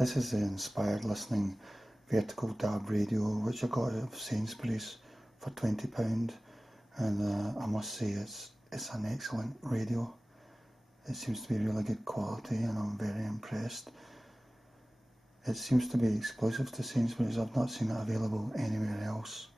This is the inspired listening vertical DAB radio which I got out of Sainsbury's for £20 and uh, I must say it's, it's an excellent radio. It seems to be really good quality and I'm very impressed. It seems to be exclusive to Sainsbury's, I've not seen it available anywhere else.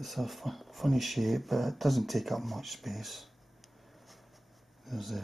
It's a fu funny shape but it doesn't take up much space. There's a,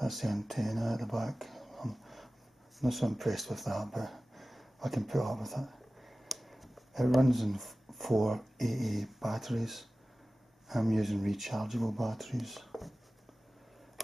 that's the antenna at the back. I'm not so impressed with that but I can put up with it. It runs in four AA batteries. I'm using rechargeable batteries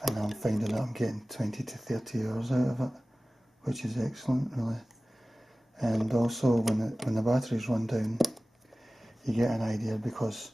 and I'm finding that I'm getting 20 to 30 hours out of it which is excellent really and also when when the batteries run down you get an idea because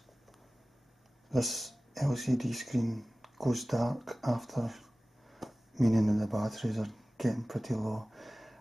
this LCD screen goes dark after meaning that the batteries are getting pretty low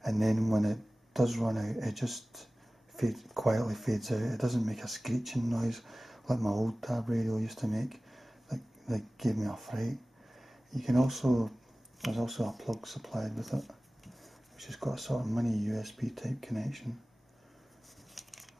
and then when it does run out it just fade, quietly fades out it doesn't make a screeching noise like my old DAB radio used to make that, gave me a fright you can also there's also a plug supplied with it which has got a sort of mini USB type connection.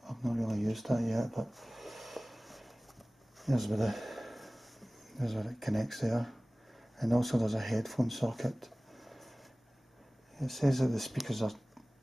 I've not really used that yet, but there's where, the, there's where it connects there. And also there's a headphone socket. It says that the speakers are,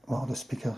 well the speaker,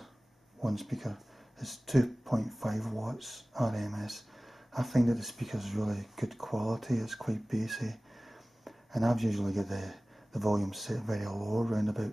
one speaker is 2.5 watts RMS. I find that the speaker is really good quality, it's quite bassy. And I've usually got the, the volume set very low, around about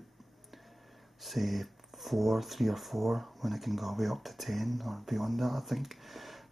say four, three or four, when it can go way up to ten or beyond that, I think.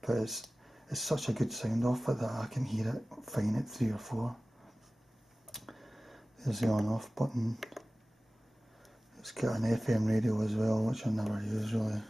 But it's it's such a good sound off it that I can hear it fine at three or four. There's the on off button. It's got an FM radio as well, which I never use really.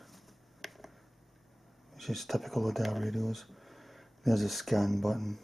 Which is typical of their radios. There's a scan button.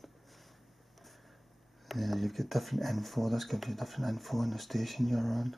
Yeah, you've got different info. This gives you different info on the station you're on.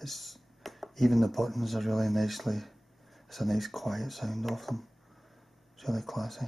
It's even the buttons are really nicely. It's a nice quiet sound off them. It's really classy.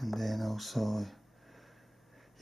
And then also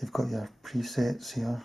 you've got your presets here.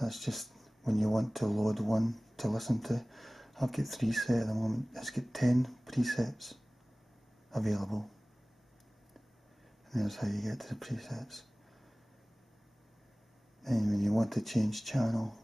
That's just when you want to load one to listen to. I've got three set at the moment. It's got ten presets available. And there's how you get to the presets. And when you want to change channel,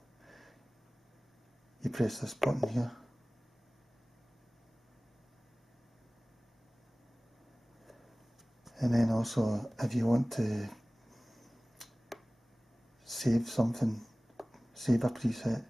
you press this button here. And then also, if you want to save something, save a preset,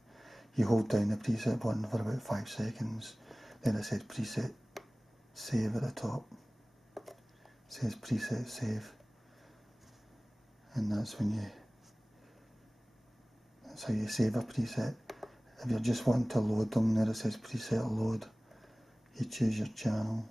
you hold down the preset button for about five seconds, then it says preset save at the top. Says preset save. And that's when you that's how you save a preset. If you're just wanting to load them there it says preset load. You choose your channel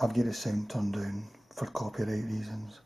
I've got the sound turned down for copyright reasons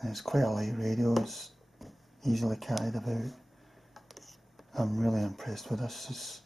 and it's quite a light radio it's easily carried about I'm really impressed with this. It's,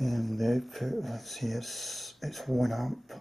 um, the output, let's see, it's, it's 1 amp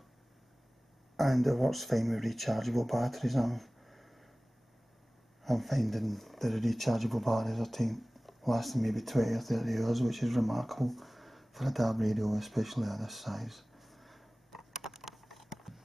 and it works fine with rechargeable batteries. I'm, I'm finding that the rechargeable batteries are taking, lasting maybe 20 or 30 hours, which is remarkable for a DAB radio, especially at this size.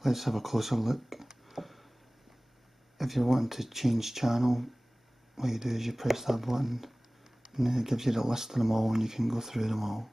Let's have a closer look. If you're wanting to change channel, what you do is you press that button and then it gives you the list of them all and you can go through them all.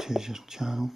Choose your channel.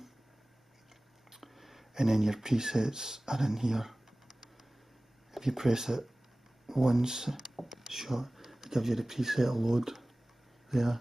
And then your presets are in here. If you press it once, short, it gives you the preset load there.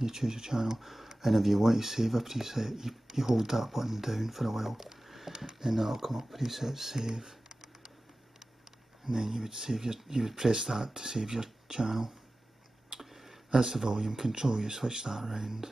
You choose your channel. And if you want to save a preset, you, you hold that button down for a while. And that'll come up, preset save. And then you would save your, you would press that to save your channel. That's the volume control, you switch that around.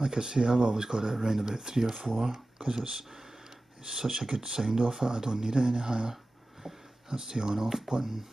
Like I say, I've always got it around about 3 or 4 because it's, it's such a good sound off it, I don't need it any higher. That's the on off button.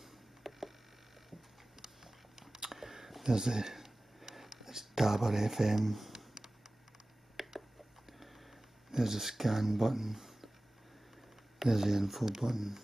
There's the there's DAB or FM. There's a scan button. There's the info button.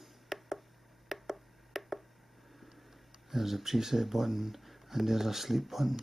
There's a preset button and there's a sleep button.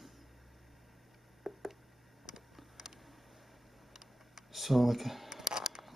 So like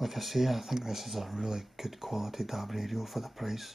like I say, I think this is a really good quality DAB radio for the price.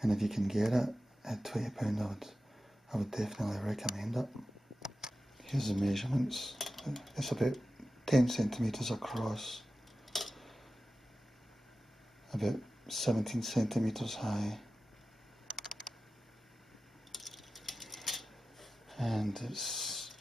And if you can get it at twenty pound, I would I would definitely recommend it. Here's the measurements. It's about ten centimeters across, about seventeen centimeters high, and it's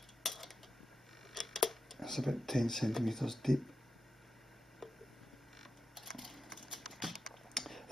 it's about ten centimeters deep.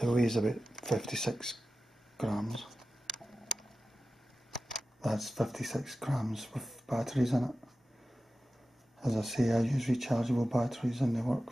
It weighs about 56 grams. That's 56 grams with batteries in it. As I say, I use rechargeable batteries and they work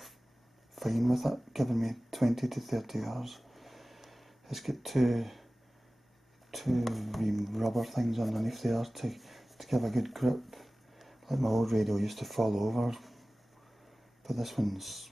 fine with it, giving me 20 to 30 hours. It's got two two rubber things underneath there to, to give a good grip. Like my old radio used to fall over, but this one's,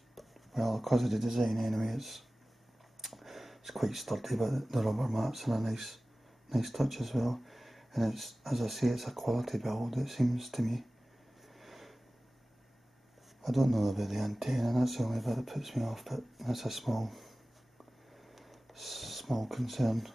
well, because of the design anyway, it's it's quite sturdy, but the rubber mats are a nice, nice touch as well. And it's, as I say, it's a quality build. It seems to me. I don't know about the antenna. That's the only bit that puts me off. But that's a small, small concern.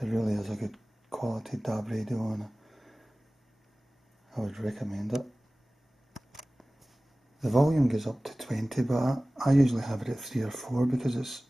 It really is a good quality DAB radio, and I would recommend it. The volume goes up to 20, but I, I usually have it at 3 or 4 because it's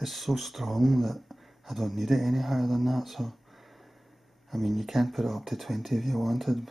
is so strong that I don't need it any higher than that. So, I mean, you can put it up to 20 if you wanted.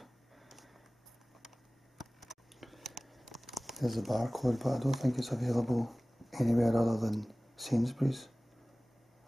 There's a barcode, but I don't think it's available anywhere other than Sainsbury's.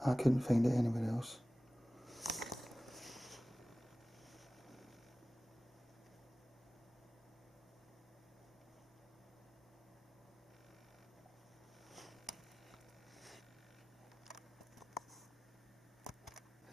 I couldn't find it anywhere else.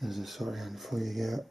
There's a sort of you get.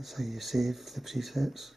That's how you save the presets.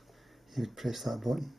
You would press that button.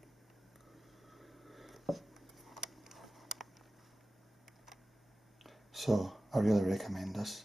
So I really recommend this.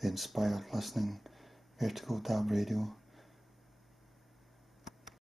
The Inspired Listening Vertical DAB Radio